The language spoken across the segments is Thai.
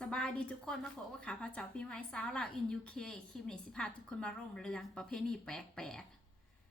สบายดีทุกคนมาพบกับขาพระเจ้าปีใหม่สาวลาวอินยูเคคลิปนี้สิพาทุกคนมาร่วมเรื่องประเพณีแปลก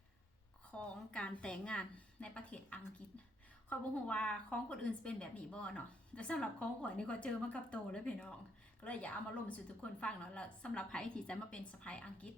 ๆของการแต่งงานในประเทศอังกฤษขอยบอกว่าของคนอื่นสเป็นแบบนี้บ่เนาะแต่สำหรับของข่อยนี่ก็เจอมากับโตแล้วพี่น้อง ก็เลยอยากเอามาร่มสู่ทุกคนฟังเนาะแล้วสำหรับใครที่จะมาเป็นสะพายอังกฤษ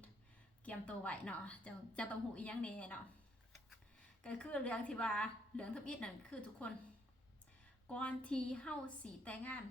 เตรียมโตไว้เนาะจะจะต้องหูอีกย่างแน่เนาะก็คือเรื่องที่ว่าเรื่องทับอิดนั่นคือทุกคนก่อนที่เฮาสีแต่งงาน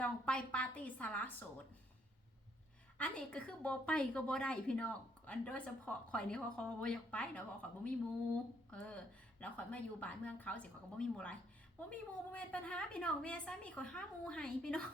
ต้องไปปาร์ตี้สาระโสด อันนี้ก็คือโบไปก็โบได้พี่น้อง อันโดยเฉพาะข่อยนี่ข่อยข่อยบ่อยากไปเนาะเพราะข่อยบ่มีมู เออ แล้วข่อยมาอยู่บ้านเมืองเขาสิข่อยก็บ่มีมู่หลายบ่มีมู่บ่แม่นปัญหาพี่น้องแม่สามีข่อยห้ามูให้พี่น้อง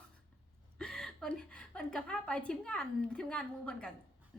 เพิ่นเพิ่นก็พาไปทีมงานทีมงานมู่เพิ่นก็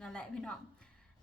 นั่นแหละพี่น้อง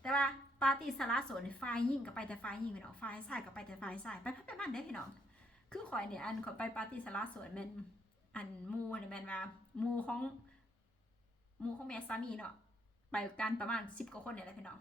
แต่ว่าปาร์ตี้สาระโสดนี่ฝ่งก็ไปแต่ฝ่ายหญิงพี่น้องฝ่ายชายก็ไปแต่ฝ่ายชายไปไปไปมันได้พี่น้อง คือข่อยเนี่ยอันข่อยไปปาร์ตี้สาระโสดแม่น อันมูเนี่ยแมนว่ามูของมูของแม่สามีเนาะไปกันประมาณสิบกว่าคนเนี่ยแหละพี่น้อง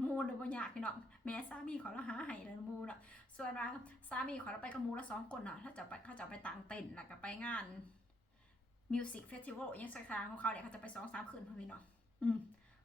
มูเดี๋ยวบ่ยากพี่น้องแม่สามีขอละหาให้แล้วมูเนาะส่วนว่าสามีขอเราไปกับมูละสองคนเนาะถ้าจะไปเขาจะไปต่างเต็นแล้วก็ไปงานมิวสิกเฟสติวัลยังสักครั้งของเขาเนี่ยเขาจะไปสองสามคืนพอพี่น้องอืม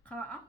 เขาว่าเอ้า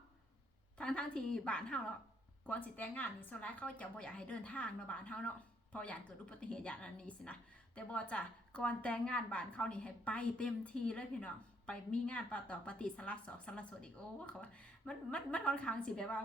ทางทางที่บ้านเฮาเนาะก่อนสิแต่งงานนี่ส่วนแรกเขาจะบ่อยากให้เดินทางเนาะบ้านเฮาเนาะพออยากเกิดอุบัติเหตุอย่างนั้นนี้สินะ แต่บอจ้ะก่อนแต่งงานบ้านเขานี่ให้ไปเต็มทีเลยพี่น้องไปมีงานปาต่อปฏิสลัดสอกสลัดสดอีกโอ้เขาว่ามันมันมันค่อนข้างสิแบบว่า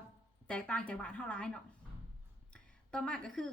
แตกต่างจากบ้านเท่าไรเนาะต่อมาก็คือ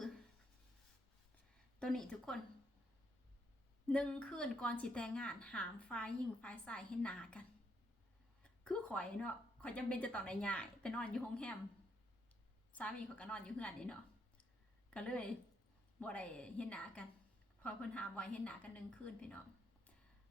ตัวนี้ทุกคนหนึ่งคืนก่อนสิแต่งงานหามไฟยิงไฟใส่ให้หนากัน คือข่อยเนาะข่อยจำเป็นจะต้อในย่ายไปนอนอยู่ห้องแฮมสามีข่อยก็นอนอยู่เฮือนนี่เนาะก็เลยบ่ได้เห็นหนากัน พอเพิ่นถาไว้เห็นหนากันหนึ่งคืนพี่น้อง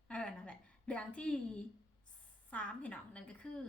เออนั่นแหละเรื่องที่สามพี่น้องนั่นก็คือ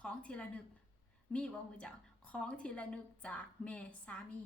ของทีละนึก มีว่ามือจ้าของทีละนึกจากแม่สามี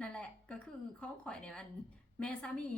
นั่นแหละก็คือของข่อยเนี่ยมันแม่สามี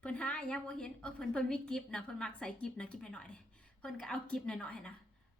เพิ่นหาอหยังบ่เห็นเออเพิ่นเพิ่นมีกิฟต์นะเพิ่นมักใส่กิฟนะกิฟต์น้อยๆเด้เพิ่นก็เอากิฟต์น้อยๆให้นะ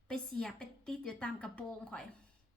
ไปเสียไปติดอยู่ตามกระโปรงข่อย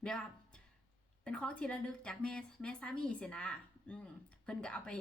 เดี๋ยวว่าเป็นของที่ระลึกจากแม่แม่สามีสินะ อืมเพิ่นก็เอาไป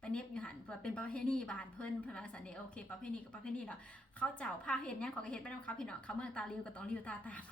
ไปเน็บอยู่หันเพื่อเป็นประเพณีบ้านเพิ่นเพิ่นว่าสันเดโอเคประเพณีกับประเพณีเนาะเขาเจ้าผ้าเฮ็ดหยังขอยก็เฮ็ดไปนำเขาพี่น้องเขาเมืองตาลิวก็ต้องลิวตาตาม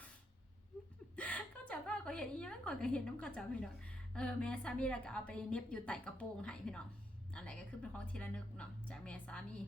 เขาเจ้าผ้าก็เฮ็ดอีหยังขอยก็เฮ็ดนำเขาเจ้าพี่น้องเออแม่สามีแล้วก็เอาไปเน็บอยู่ใต้กระโปรงให้พี่น้องอันไหนก็คือเป็นของที่ระลึกเนาะจากแม่สามี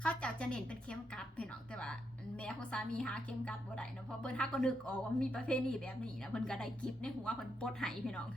เขาเจ้าจะเน้นเป็นเข็มกัดพี่น้องแต่ว่าแม่ของสามีหาเข็มกัดบ่ได้เนาะเพราะเบิ่นฮักก็นึกออกว่ามีประเพณีแบบนี้นะเพิ่นก็ได้กิฟต์ในหัวเพิ่นปดให้พี่น้อง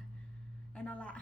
เออนั่นละ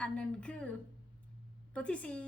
อันนั้นคือ ตัวที่สี่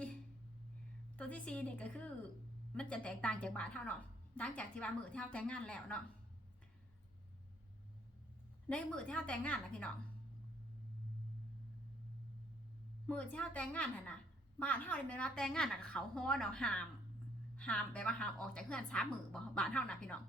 ตัวที่สี่เนี่ยก็คือ มันจะแตกต่างจากบานเฮาเนาะหลังจากที่ว่ามื้อที่เฮาแต่งงานแล้วเนาะในมื้อที่เฮาแต่งงานนะพี่น้องมื้อที่เฮาแต่งงานหั่นะบานเฮานี่แม่นว่าแต่งงานน่ะเขาฮ้อเนาะห้ามห้ามแบบว่าห้ามออกจากเฮือนสามมือบ่บ้านเฮานะพี่น้อง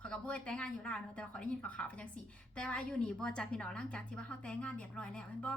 ขอยก็บ่ได้แต่งงานอยู่ลาวเนาะแต่ว่าขอยได้ยินข่าวๆไปจังซี่ แต่ว่าอยู่นี่บ่จ้ะพี่น้องหลังจากที่ว่าเฮาแต่งงานเรียบร้อยแล้วแม่นบ่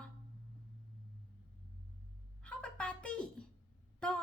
เฮาไปปาร์ตี้ต่อ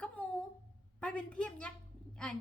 กับหมู่ไปเป็นทีมยักษ์อัน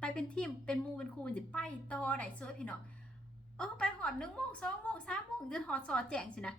ไปเป็นทีมเป็นหมู่เป็นคู่สิไปต่อได้เสื้อพี่น้องเออไปห สอด1:00น2:00น3:00นจนหอดสอแจ้งสินะ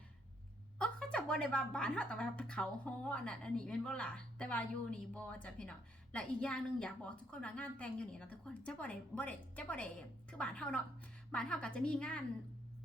เออเขาจะบ่ได้ว่าบ้านเฮาแต่ว่าเขาฮออันนั้นอันนี้แม่นบ่ล่ะแต่ว่าอยู่นี่บ่จ้ะพี่น้องและอีกอย่างหนึ่งอยากบอกทุกคนว่างานแต่งอยู่นี่นะทุกคนจะบ่ได้บ่ได้จะบ่ได้คือบ้านเฮาเนาะบ้านเฮาก็จะมีงาน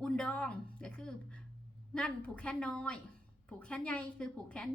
อุ่นดองก็คืองานผูกแขนน้อย ผูกแขนใหญ่คือผูกแขน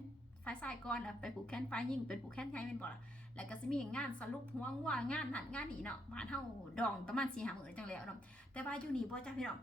ฝ่ายซ้ายก่อนไปผูกแขนฝ่ายยิ่งเป็นผูกแขนใหญ่เป็นบ่ล่ะแล้วก็จะมีงานสรุปหัวงัวงานนั่นงานนี่เนาะบ้านเฮาดองประมาณ4-5มื้อจังแล้วเนาะแต่ว่าอยู่นี่บ่จ้าพี่น้อง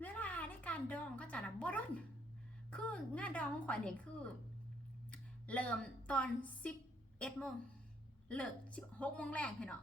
เวลาในการดองก็จะน่ะบ่ดนคืองานดองของข่อยนี่คือ เริ่มตอน11โมงเลิกสิบหกโมงแรงพี่น้อง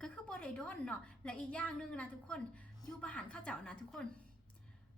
ก็คือบ่ได้โดนเนาะและอีกอย่างหนึ่งนะทุกคนอยู่บ้านข้าเจ้านะทุกคน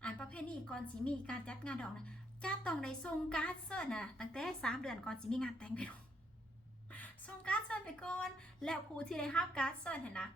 อ่านประเภทนี้ก่อนสิมีการจัดงานดอกนะจะต้องได้ส่งการ์ดเซิร์นะตั้งแต่สามเดือนก่อนสิมีงานแต่งพี่น้องส่งการ์ดเซิร์ไปก่อนแล้วผู้ที่ได้รับการ์ดเซิร์เห็นนะ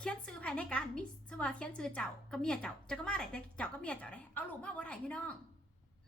เขียนซื้อภายในการมีสว่าเขียนซื้อเจ้ากับเมียเจ้าเจ้าก็มาได้แต่เจ้ากับเมียเจ้าได้เอาลูกมาบ่ได้พี่น้อง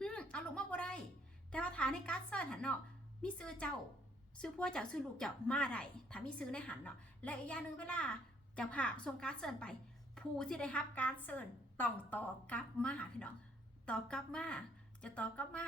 ฮึเอาลูกมาบ่ได้แต่ว่าฐานในการเซิร์หันเนาะมีซื้อเจ้าซื้อพวกเจ้าซื้อลูกเจ้ามาได้ถ้ามีซื้อในหันเนาะและอีกอย่างหนึ่งเวลาเจ้าภาพส่งการเซิร์นไป ผู้ที่ได้รับการเซิร์นต้องตอบกลับมาพี่น้องตอบกลับมาจะตอบกลับมา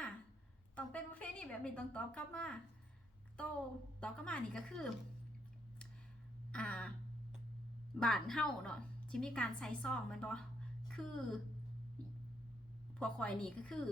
ต้องเป็นประเภทนี้แบบนี้ต้องตอบกลับมาโตต่อก็มานี่ก็คืออ่า บานเฮ้าเนาะที่มีการใส่ซองมันบ่คือพวกข่อยนี่ก็คือ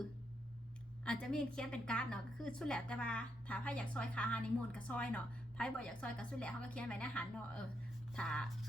อาจจะมีเขียนเป็นการ์ดเนาะก็คือสุดแล้วแต่ว่าถ้าใครอยากซอยคาฮานิมูนก็ซอยเนาะใครบ่อยากซอยก็สุดแล้วเขาก็เขียนไว้ในหารเนาะเออถ้า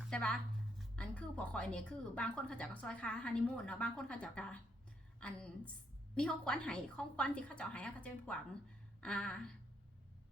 แต่ว่าอันคือพวกข่อยนี่คือบางคนเขาจะก็ซอยคาฮานิมูนเนาะบางคนเขาจะก็อันมีของขวัญให้ของขวัญที่เขาจะให้เขาจะเป็นพวกอ่า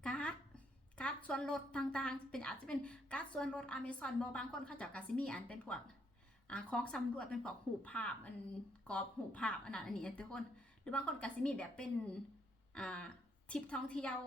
การ์ด การ์ดส่วนลดต่างๆ เป็นอาจจะเป็นการ์ดส่วนลดอเมซอนบางคนเขาเจะก็สิมีอันเป็นพวกอของสำรวจเป็นพวกหูภาพอันกรอบหูภาพอันนั้นอันนี้ทุกคน หรือบางคนก็สิมีแบบเป็นอ่าทริปท่องเที่ยว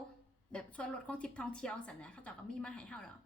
แบบส่วนลดของทริปท่องเที่ยวสันนะเขาจ้าก็มีมาให้เฮาเนาะ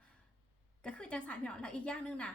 ก็คือจังสันพี่น้องแล้วอีกอย่างหนึงนะ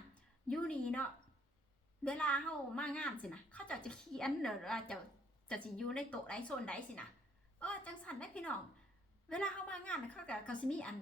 ยูนีเนาะเวลาเฮามางานสินะเขาจ้าจะเขียนเด้อว่าเจ้าจะสิอยู่ในโต๊ะใดโซนใดสินะเออจังสันได้พี่น้อง เวลาเฮามางานนะเขาก็เขาสิมีอัน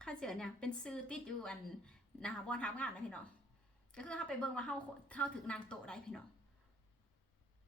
เขาเจอเนี่ยเป็นซื้อติดอยู่อันนะคะบอทำงานนะพี่น้องก็คือเฮาไปเบิ่งว่าเฮาเฮาถึงนางโต๊ะใดพี่น้อง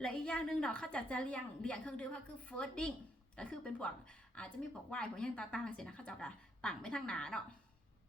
และอีกอย่างหนึ่งเนาะเขาจะจะเลี้ยงเลี้ยงเครื่องดื่มก็คือ first drink ก็คือเป็นพวกอาจจะมีพวกไหวน์พวกยังต่างๆสินะเขาเจะกะตั้งไปทางหนาเนาะ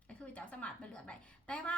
ก็คือเจ้าสมัครไปเลือกไปแต่ว่า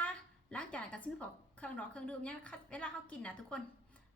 หลังจากนั้นก็จะมีพวกเครื่องดอกเครื่องดื่มเนี่ยเวลาเขากินนะทุกคน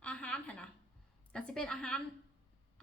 อาหารค่ะนะก็จะเป็นอาหาร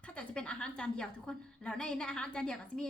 เขาจะจะเป็นอาหารจานเดียวทุกคน แล้วในในอาหารจานเดียวก็จะมี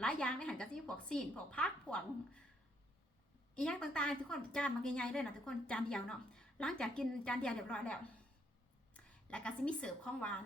หลายอย่างในอาหารก็จะมีพวกซีนพวกพักพวกอีกอย่างต่างๆทุกคนจานมันใหญ่ๆเลยนะทุกคนจานเดียวเนาะหลังจากกินจานเดียวเรียบร้อยแล้ว แล้วก็สิมีเสิร์ฟของหวาน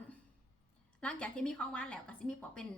หลังจากที่มีของหวานแล้วก็สิมีพวกเป็น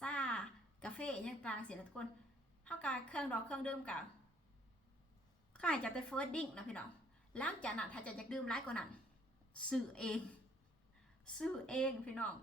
ซ่ากาแฟอย่างต่างๆเสียนะทุกคนเท่ากับเครื่องดอกเครื่องดื่มกับข้ายจะเป็นเฟิร์สดิ้งนะพี่น้องหลังจากนั้นถ้าจะอยากดื่มร้ายกว่านั้นซื้อเอง ซื้อเองพี่น้อง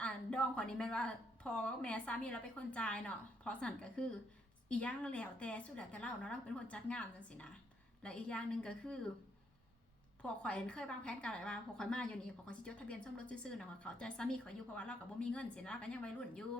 อ่านดองขอนี้แม่นว่าพอแม่สามีเราเป็นคนจ่ายเนาะพอสั่นก็คืออีกอย่างแล้วแต่สุดแล้วแต่เราเนาะเราเป็นคนจัดงานจังสินะและอีกอย่างหนึ่งก็คือพวข่อยเคยวางแผนกันหลายว่าพวข่อยมาอยู่นี่พวข่อยสิจดทะเบียนสมรสซื่อๆนะว่าเขาใจสามีข่อยอยู่เพราะว่าเรากับบ่มีเงินสินะเราก็ยังวัยรุ่นอยู่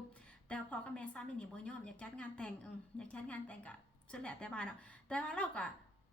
แต่พอกับแม่สามีนี่บ่ยอมอยากจัดงานแต่งเอออยากจัดงานแต่งก็สุดแล้วแต่บ้านเนาะแต่ว่าเราก็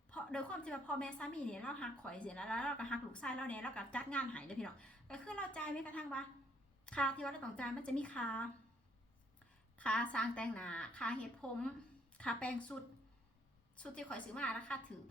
เพราะโดยความที่ว่าพ่อแม่สามีเนี่ยเราหักข่อยเสินะแล้วเราก็หักลูกชายเราเนี่ยเราก็จัดงานให้เด้อพี่น้องก็คือเราจ่ายไม่กระทั่งว่าค่าที่ว่าเราต้องจ่ายมันจะมีค่าค่าสร้างแต่งหน้าค่าเฮ็ดผมค่าแปรงสุดสุดที่ข่อยซื้อมาราคาถือ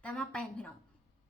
แต่ว่าแปรงพี่น้อง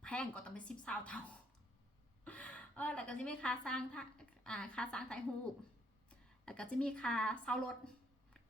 แพงก็ต้องเป็นสิบสาวเท่าเออแล้วก็จะมีค่าสร้างท่าอ่าค่าสร้างถ่ายรูปแล้วก็จะมีค่าเช่ารถ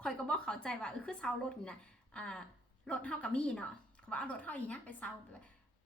คอยก็บอกเข้าใจว่าเออคือเช่ารถนี่นะอ่ารถเท่ากับมีเนาะ เขาว่าเอารถเท่าอย่างเงี้ยไปเช่า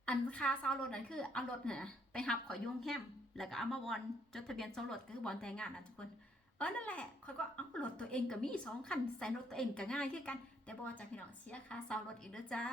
อันค่าเช่ารถนั่นคือเอารถเนี่ยไปหับขอยุ่งแฮมแล้วก็เอามาวอนจดทะเบียนสมรสก็คือบอนแต่งงานนะทุกคนเออนั่นแหละคอยก็เอารถตัวเองก็มีสองคันใส่รถตัวเองก็ง่ายคือกัน แต่บอจากพี่น้องเสียค่าเช่ารถอีกเด้อจ้า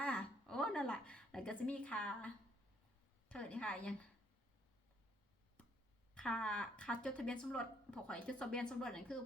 โอ้นั่นแหละแล้วก็จะมีค่าเธอนี่ค่ะยังค่าค่าจดทะเบียนสมรสพอข่อยจดทะเบียนสมรสนั่นคือ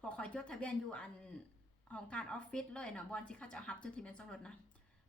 พอข่อยจดทะเบียนอยู่อันของการออฟฟิศเลยเนาะบอลที่เขาจะหับจดทะเบียนสมรสนะ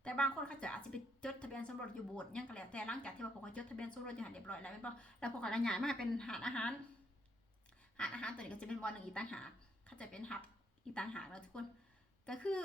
แต่บางคนเขาจะอาจจะไปจดทะเบียนสมรสอยู่โบสถ์ยังก็แล้วแต่หลังจากที่ว่าพอข่อยจดทะเบียนสมรสอยู่หันเรียบร้อยแล้วไม่นบ่แล้วพอข่อยระยายมาเป็นหารอาหาร หารอาหารตัวนี้ก็จะเป็นบอลหนึ่งอีต่างหากเขาจะเป็นหับอีต่างหากแล้วทุกคน ก็คือ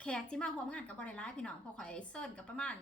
แขกที่มาร่วมงานกับบริไลายพี่น้องพอข่อยเซิร์นกับประมาณ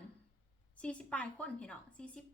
สี่สิบปลายคนพี่น้องสี่สิบ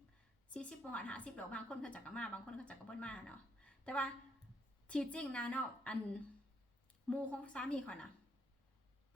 สี่สิบประมาณห้าสิบหรอบางคนเขาจักกับมาบางคนเขาจักกับเพิ่นมาเนาะแต่ว่าที่จริงนะเนาะอันมูของสามีเขานะ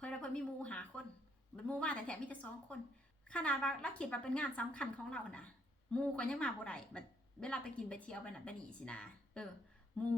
พิ่นว่าเพิ่นมีหมูหาคนเป็นหมูมาแต่แถมมีแต่สองคน ขนาดว่าเราคิดว่าเป็นงานสำคัญของเรานะหมูก็ยังมาบ่ได้แบบเวลาไปกินไปเที่ยวไปนั่นไปนี่สินะเออหมู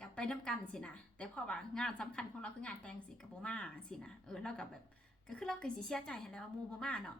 กับไปน้ำกันสินะแต่พอว่างานสำคัญของเราคืองานแต่งสิกับโบมาสินะเออเรากับแบบก็คือเราก็สิเสียใจเห็นแล้วว่าหมูโบมาเนาะ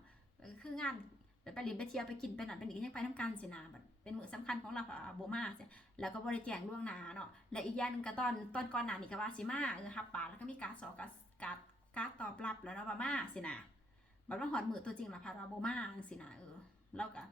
คืองานไปเลินไปเที่ยวไปกินไปนั่นไปนี่ยังไปน้ำกันสินะเป็นมื้อสำคัญของเราค่ะโบมาสิแล้วก็บริแจงล่วงหน้าเนาะและอีกอย่างหนึงก็ตอนตอนก่อนหน้านี่ก็ว่าสิมาเออฮับปากแล้วก็มีการสอการ การกาตอบรับแล้วเราว่ามาสินะแบบว่าหอดมือตัวจริงมาพาเราโบมาสินะเออแล้วก็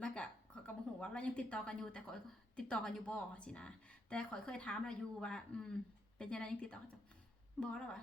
แล้วก็ขอยก็บ่ฮู้ว่าเรายังติดต่อกันอยู่แต่ขอยติดต่อกันอยู่บ่สินะแต่ขอยเคยถามเราอยู่ว่า อืม เป็นยังไงยังติดต่อกันจ้ะบ่แล้ววะ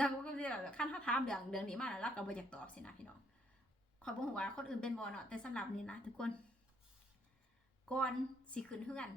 ดังก็คือแบบขั้นเขาถามเรื่องเรื่องนี้มาแล้วเราก็บ่อยากตอบสินะพี่น้องขอยบ่ฮู้ว่าคนอื่นเป็นบ่เนาะแต่สำหรับนี่นะทุกคนก่อนสิขึ้นเฮือน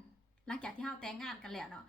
หลังจากที่เฮาแต่งงานกันแล้วเนาะ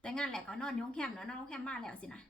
แต่งงานแล้วก็นอนยงแรมเนาะนอนโรงแรมมาแล้วสินะ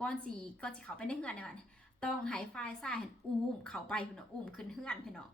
ก่อนสิก่อนสิเขาไปในเฮือนเนี่ยต้องห้ฝ่ายซ้ายหันอุ้มเขาไปพี่น้องอุ้มขึ้นเฮือนพี่น้อง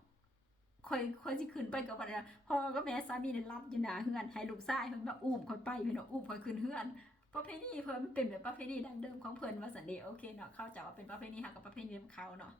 คอยคอยสิขึ้นไปกับบ่ได้พ่อก็แม่สามีได้รับอยู่หน้าเฮือนให้ลูกชายเพิ่นมาอุ้มคอยไปพี่น้องอุ้มคอยขึ้นเฮือนประเพณีเพิ่นมันเป็นแบบประเพณีดั้งเดิมของเพิ่นว่าสันเดโอเคเนาะเข้าใจว่าเป็นประเพณีฮักกับประเพณีของเขาเนาะ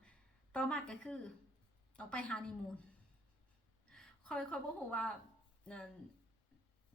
ต่อมาก็คือต้องไปฮานีมูนคอยคอยบ่ฮู้ว่านั่น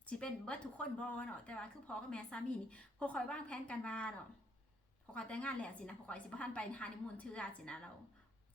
สิเป็นเบิดทุกคนบ่เนาะแต่ว่าคือพ่อกับแม่สามีนี่พวกคอยวางแผนกันว่าเนาะ อคอยแต่งงานแล้วสินะพอคอยสิบ่ทันไปฮานีมูนเทือสินะเรา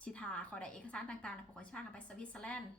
สิทาขอได้เอกสารต่างๆแล้วพอคอยสิพากันไปสวิตเซอร์แลนด์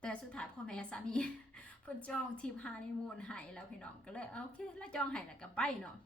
แต่สุดท้ายพ่อแม่สามีเพิ่นจองทริปฮานีมูนให้แล้วพี่น้องก็เลยเอาโอเคแล้วจองให้แล้วก็ไปเนาะ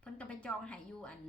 เพิ่นก็ไปจองให้อยู่อัน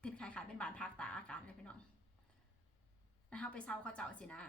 เป็นคล้ายๆเป็นบ้านพักตากอากาศเลยพี่น้องแล้วเฮาไปเช่าเขาเจ้าสินะ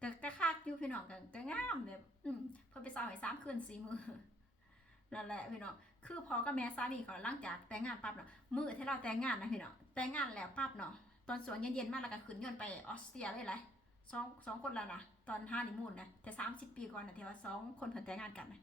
ก็ก็คักอยู่พี่น้องก็ก็งามแบบอืมเพิ่นไปเช่าให้3คืน4มื้อนั่นแหละพี่น้อง คือพอกับแม่สามีเขาหลังจากแต่งงานปั๊บเนาะมือที่เราแต่งงานนะพี่เน้องแต่งงานแล้วปั๊บเนาะตอนสวนเย็นๆมากแล้วก็ขึ้นยนต์ไปออสเตรียเลยแหละสองสองคนแล้วนะตอนฮานิมูนนะแต่สามสิบปีก่อนนะที่ว่าสองคนเพิ่นแต่งงานกันนะ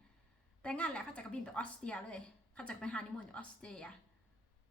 แต่งงานแล้วเขาจะกระบินไปออสเตรียเลยเขาจะไปฮานิมูนอออสเตรีย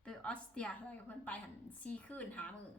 ไปออสเตรียเลยเพิ่นไปหันซีคืนหามือ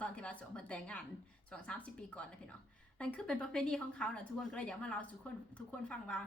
ตอนที่ว่าสวมเพิ่นแต่งงานสองสามสิบปีก่อนนะพี่เน้องนั่นคือเป็นประเพณีของเขาเนาะทุกคนก็เลยอยากมาเล่าสู่คนทุกคนฟังว่า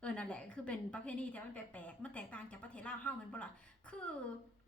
เออนั่นแหละคือเป็นประเพณีที่มันแปลกๆมันแตกต่างจากประเทศลาวเฮามันบ่ล่ะคือ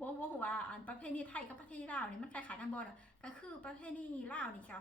บ่บ่ฮู้ว่าอันประเพณีไทยกับประเทศลาวนี่มันคล้ายๆกันบ่ล่ะก็คือประเพณีลาวนี่ค่ะ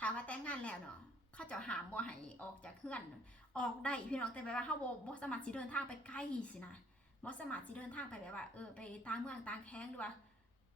ถามว่าแต่งงานแล้วเนาะเขาจะหามบ่ให้ออกจากเฮือน ออกได้พี่น้องแต่แบบว่าเฮาบ่บ่สามารถสิเดินทางไปไกลสินะบ่สามารถสิเดินทางไปแบบว่าเออไปต่างเมืองต่างแข้งหรือว่า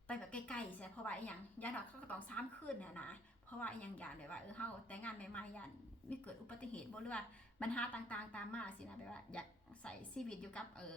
ไปแบบใกล้ๆใช่เพราะว่าอีหยังย่านว่าเขาก็ต้องซ้ำคืนเนี่ยนะ ราะว่าอีหยังอย่างแบบว่าเออเฮาแต่งงานใหม่ๆย่านมีเกิดอุบัติเหตุบ่หรือว่าปัญหาต่างๆ ตามมาสินะแบบว่า อยากใส่ชีวิตอยู่กับเออ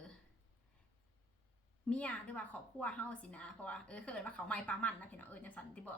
เมียหรือว่าครอบครัวเฮาสินะเพราะว่าเออเคยว่าเขาใหม่ปามันนะพี่น้องเออจังซั่นติบ่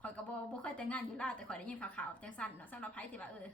ข่อยก็บ่บ่เคยแต่งงานอยู่ล้วแต่ข่อยได้ยินข่าวๆจังซั่นเนาะสำหรับไผที่ว่าเออ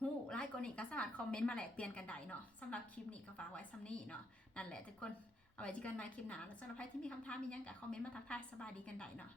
ฮู้หลายกว่นี้ก็สามารถคอมเมนต์มาแลกเปลี่ยนกันได้เนาะสำหรับคลิปนี้ก็ฝากไว้ซ้ำนี้เนาะนั่นแหละทุกคนเอาไว้เจอกันใหม่คลิปหน้าแล้วสำหรับใครที่มีคำถามมียังก็คอมเมนต์มาทักทายสบายดีกันได้เนาะ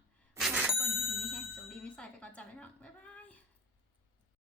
ดีนี่แฮงสวัสดีมิสไซไปก่อนจ้าพี่น้องบ๊ายบาย